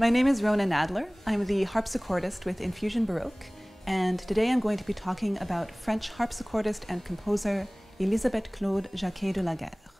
My name is Rona Nadler. I'm the harpsichordist with Infusion Baroque, and today I'm going to be talking about French harpsichordist and composer Elisabeth Claude Jacquet de la Guerre.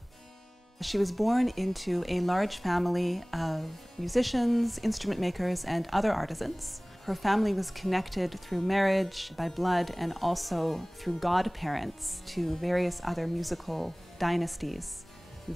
She was born into a large family of musicians, instrument makers, and other artisans. Her family was connected through marriage, by blood, and also through godparents to various other musical dynasties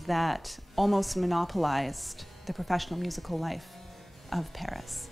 that almost monopolized the professional musical life of Paris.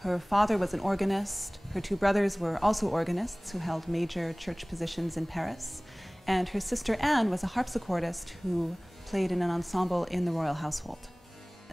Her father was an organist, her two brothers were also organists who held major church positions in Paris, and her sister Anne was a harpsichordist who played in an ensemble in the royal household.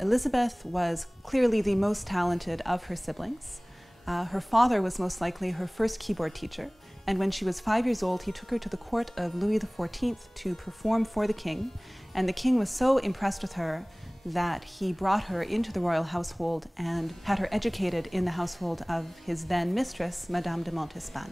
Elizabeth was clearly the most talented of her siblings. Uh, her father was most likely her first keyboard teacher, and when she was five years old, he took her to the court of Louis XIV to perform for the king, and the king was so impressed with her that he brought her into the royal household and had her educated in the household of his then mistress, Madame de Montespan.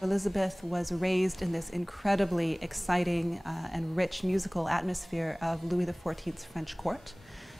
Elizabeth was raised in this incredibly exciting uh, and rich musical atmosphere of Louis XIV's French court.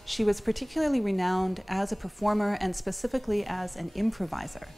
She was particularly renowned as a performer and specifically as an improviser.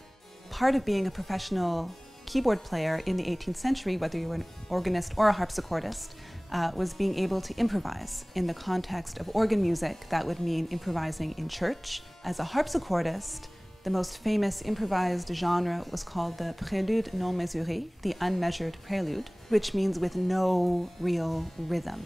Part of being a professional keyboard player in the 18th century, whether you were an organist or a harpsichordist, uh, was being able to improvise. In the context of organ music, that would mean improvising in church. As a harpsichordist, the most famous improvised genre was called the prélude non mesuré, the unmeasured prelude, which means with no real rhythm.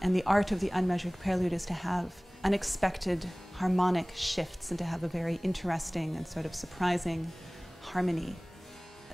And the art of the unmeasured prelude is to have unexpected harmonic shifts and to have a very interesting and sort of surprising harmony.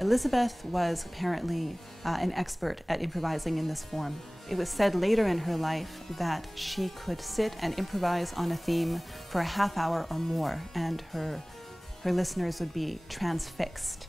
Elizabeth was apparently uh, an expert at improvising in this form. It was said later in her life that she could sit and improvise on a theme for a half hour or more, and her her listeners would be transfixed.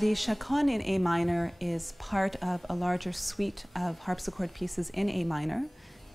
The chaconne in A minor is part of a larger suite of harpsichord pieces in A minor.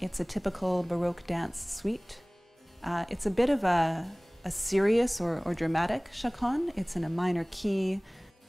It's a typical Baroque dance suite. Uh, it's a bit of a, a serious or, or, dramatic chaconne. It's in a minor key.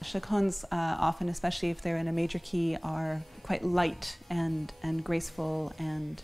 Chaconnes uh, often, especially if they're in a major key, are quite light and, and graceful and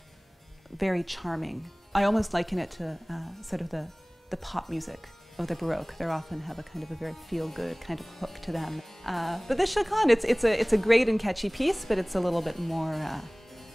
very charming. I almost liken it to uh, sort of the, the pop music of the Baroque. They often have a kind of a very feel-good kind of hook to them. Uh, but this chaconne, it's, it's, a, it's a great and catchy piece, but it's a little bit more uh,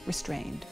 restrained.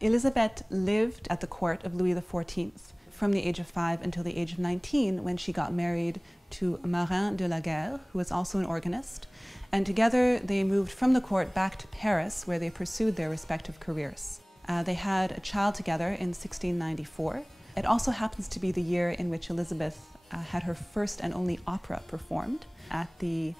Elizabeth lived at the court of Louis XIV from the age of five until the age of 19 when she got married to Marin de la Guerre, who was also an organist. And together they moved from the court back to Paris, where they pursued their respective careers. Uh, they had a child together in 1694. It also happens to be the year in which Elizabeth uh, had her first and only opera performed at the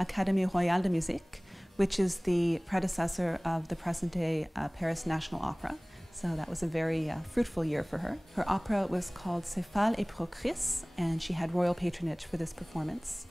Académie Royale de Musique, which is the predecessor of the present-day uh, Paris National Opera. So that was a very uh, fruitful year for her. Her opera was called Céphale et Procris, and she had royal patronage for this performance.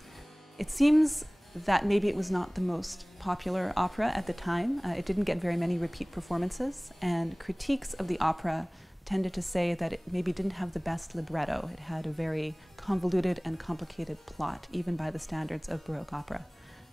It seems that maybe it was not the most popular opera at the time. Uh, it didn't get very many repeat performances, and critiques of the opera tended to say that it maybe didn't have the best libretto. It had a very convoluted and complicated plot, even by the standards of Baroque opera.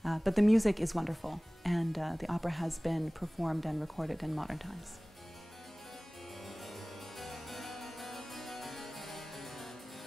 Uh, but the music is wonderful, and uh, the opera has been performed and recorded in modern times.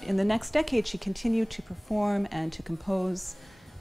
In the next decade, she continued to perform and to compose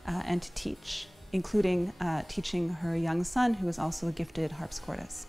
uh, and to teach, including uh, teaching her young son, who was also a gifted harpsichordist.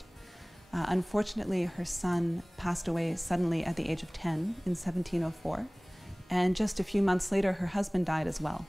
Uh, unfortunately, her son passed away suddenly at the age of 10 in 1704, and just a few months later, her husband died as well.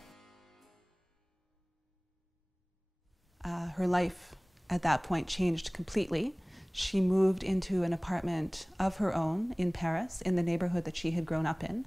Uh, her life at that point changed completely. She moved into an apartment of her own in Paris, in the neighborhood that she had grown up in.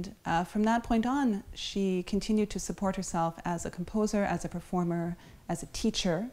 And uh, from that point on, she continued to support herself as a composer, as a performer, as a teacher.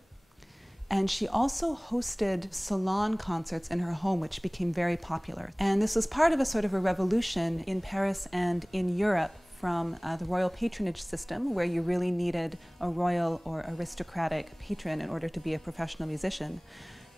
And she also hosted salon concerts in her home, which became very popular. And this was part of a sort of a revolution in Paris and in Europe from uh, the royal patronage system, where you really needed a royal or aristocratic patron in order to be a professional musician,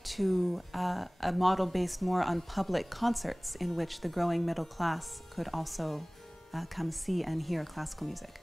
to uh, a model based more on public concerts in which the growing middle class could also uh, come see and hear classical music.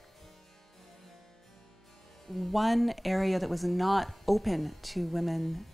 One area that was not open to women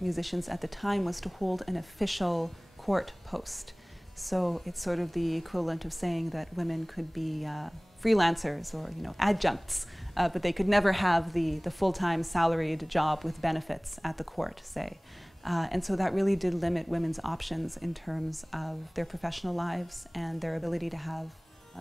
musicians at the time was to hold an official court post. So it's sort of the equivalent of saying that women could be uh, freelancers or you know adjuncts, uh, but they could never have the, the full-time salaried job with benefits at the court, say. Uh, and so that really did limit women's options in terms of their professional lives and their ability to have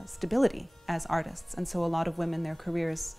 stability as artists. And so a lot of women, their careers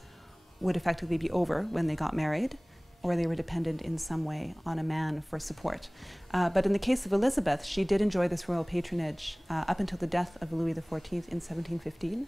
would effectively be over when they got married or they were dependent in some way on a man for support. Uh, but in the case of Elizabeth, she did enjoy this royal patronage uh, up until the death of Louis XIV in 1715.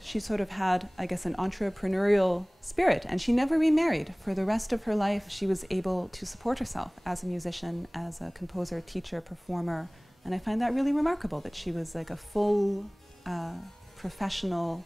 She sort of had, I guess, an entrepreneurial spirit, and she never remarried. For the rest of her life, she was able to support herself as a musician, as a composer, teacher, performer, and I find that really remarkable that she was like a full uh, professional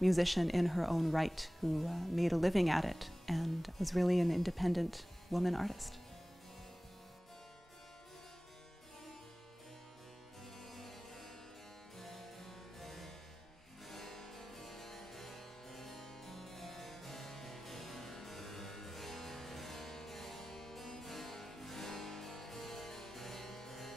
musician in her own right who uh, made a living at it and was really an independent woman artist.